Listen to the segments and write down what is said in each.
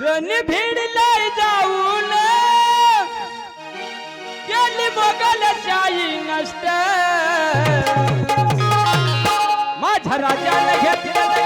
रण भिडला जाऊन. गेली मोगल शाही नष्ट. माझ्या राजाने घेतलं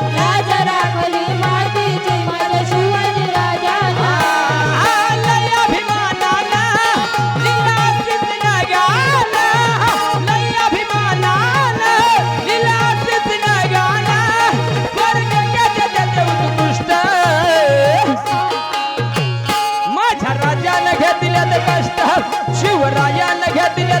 Ayan naghati na